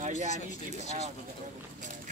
Uh, yeah, I need to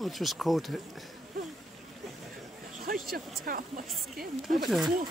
I just caught it. I jumped out of my skin. Did I you?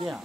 Yeah.